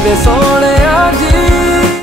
ਜੀਵੇ ਸੋਹਣਿਆ ਜੀ।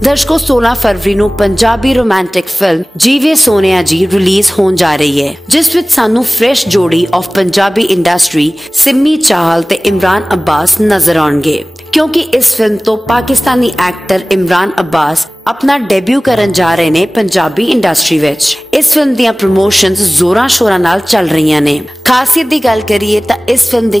ਦਰਸ਼ਕੋ 16 ਫਰਵਰੀ ਨੂੰ ਪੰਜਾਬੀ ਰੋਮਾਂਟਿਕ ਫਿਲਮ ਜੀਵੇ ਸੋਨਿਆ ਜੀ ਰਿਲੀਜ਼ ਹੋਣ ਜਾ ਰਹੀ ਹੈ, ਜਿਸ ਵਿੱਚ ਸਾਨੂੰ ਫਰੈਸ਼ ਜੋੜੀ ਆਫ ਪੰਜਾਬੀ ਇੰਡਸਟਰੀ ਸਿੰਮੀ ਚਾਹਲ ਤੇ ਇਮਰਾਨ ਅਬਾਸ ਨਜ਼ਰ ਆਉਣਗੇ। ਕਿਉਂਕਿ ਇਸ ਫਿਲਮ ਤੋਂ ਪਾਕਿਸਤਾਨੀ ਐਕਟਰ ਇਮਰਾਨ ਅਬਾਸ ਆਪਣਾ ਡੈਬਿਊ ਕਰਨ ਜਾ ਰਹੇ ਨੇ ਪੰਜਾਬੀ ਇੰਡਸਟਰੀ ਵਿੱਚ। ਇਸ ਫਿਲਮ ਦੀਆਂ ਪ੍ਰੋਮੋਸ਼ਨਸ ਜ਼ੋਰਾਂ ਸ਼ੋਰਾਂ ਨਾਲ ਚੱਲ ਰਹੀਆਂ ਨੇ। ਖਾਸੀਅਤ ਦੀ ਗੱਲ ਕਰੀਏ ਤਾਂ ਇਸ ਫਿਲਮ ਦੀ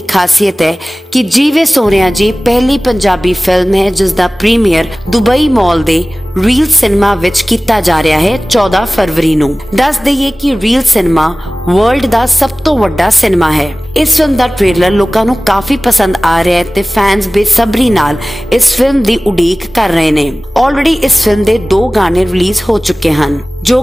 ਖਾਸੀਅਤ ਹੈ ਕਿ ਜੀਵੇ ਸੋਨਿਆ ਜੀ ਪਹਿਲੀ ਪੰਜਾਬੀ ਫਿਲਮ ਹੈ ਜਿਸ ਦਾ ਪ੍ਰੀਮੀਅਰ ਦੁਬਈ ਮਾਲ ਦੇ ਰੀਲ ਸਿਨੇਮਾ ਵਿੱਚ ਕੀਤਾ ਜਾ ਰਿਹਾ ਹੈ 14 ਫਰਵਰੀ ਨੂੰ। ਦੱਸ ਦਈਏ ਕਿ ਰੀਲ ਸਿਨੇਮਾ ਵਰਲਡ ਦਾ ਸਭ ਤੋਂ ਵੱਡਾ ਸਿਨੇਮਾ ਹੈ। ਇਸ ਫਿਲਮ ਦਾ ਟ੍ਰੇਲਰ ਲੋਕਾਂ ਨੂੰ ਕਾਫੀ ਪਸੰਦ ਆ ਰਿਹਾ ਹੈ ਤੇ ਫੈਨਸ ਬੇਸਬਰੀ ਨਾਲ ਇਸ ਫਿਲਮ ਦੀ ਉਡੀਕ ਕਰ ਰਹੇ ਨੇ। ਆਲਰੇਡੀ ਇਸ ਫਿਲਮ ਦੇ ਦੋ ਗਾਣੇ ਰਿਲੀਜ਼ ਹੋ ਚੁੱਕੇ ਹਨ, ਜੋ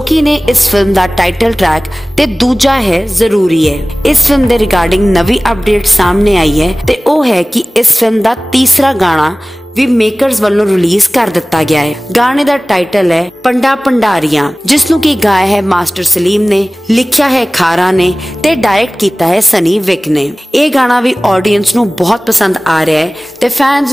ਕਿ ਨੇ ਇਸ ਫਿਲਮ ਦਾ ਟਾਈਟਲ ਟਰੈਕ ਤੇ ਦੂਜਾ ਹੈ ਜ਼ਰੂਰੀ ਹੈ। ਇਸ ਫਿਲਮ ਦੇ ਰਿਗਾਰਡਿੰਗ ਨਵੀਂ ਅਪਡੇਟ ਸਾਹਮਣੇ ਆਈ ਹੈ ਤੇ ਉਹ ਹੈ ਕਿ ਇਸ ਫਿਲਮ ਦਾ ਤੀਸਰਾ ਗਾਣਾ ਵੀ ਮੇਕਰਸ ਵੱਲੋਂ ਰਿਲੀਜ਼ ਕਰ ਦਿੱਤਾ ਗਿਆ ਹੈ। ਗਾਣੇ ਦਾ ਟਾਈਟਲ ਹੈ ਪੰਡਾ ਪੰਡਾਰੀਆਂ ਜਿਸ ਨੂੰ ਕਿ ਗਾਇਆ ਹੈ ਮਾਸਟਰ ਸਲੀਮ ਨੇ, ਲਿਖਿਆ ਹੈ ਖਾਰਾ ਨੇ ਤੇ ਡਾਇਰੈਕਟ ਕੀਤਾ ਹੈ ਸਨੀ ਵਿਕ ਨੇ। ਇਹ ਗਾਣਾ ਵੀ ਆਡੀਅנס ਨੂੰ ਬਹੁਤ ਪਸੰਦ ਆ ਰਿਹਾ ਹੈ ਤੇ ਫੈਨਸ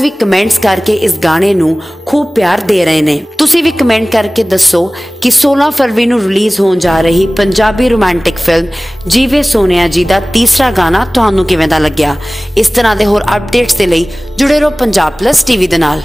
ਵੀ ਕਮੈਂਟਸ ਕਰਕੇ ਇਸ ਗਾਣੇ ਨੂੰ ਖੂਬ ਪਿਆਰ ਦੇ ਰਹੇ ਨੇ। ਤੁਸੀਂ ਵੀ ਕਮੈਂਟ ਕਰਕੇ ਦੱਸੋ ਕਿ 16 ਫਰਵਰੀ ਨੂੰ ਰਿਲੀਜ਼ ਹੋਣ ਜਾ ਰਹੀ ਪੰਜਾਬੀ ਰੋਮਾਂਟਿਕ ਫਿਲਮ ਜੀਵੇ ਸੋਨਿਆ ਜੀ ਦਾ ਤੀਸਰਾ ਗਾਣਾ ਤੁਹਾਨੂੰ ਕਿਵੇਂ ਦਾ ਲੱਗਿਆ? ਇਸ ਤਰ੍ਹਾਂ ਦੇ ਹੋਰ ਅਪਡੇਟਸ ਦੇ ਲਈ ਜੁੜੇ ਰਹੋ ਪੰਜਾਬ ਪਲੱਸ ਟੀਵੀ ਦੇ ਨਾਲ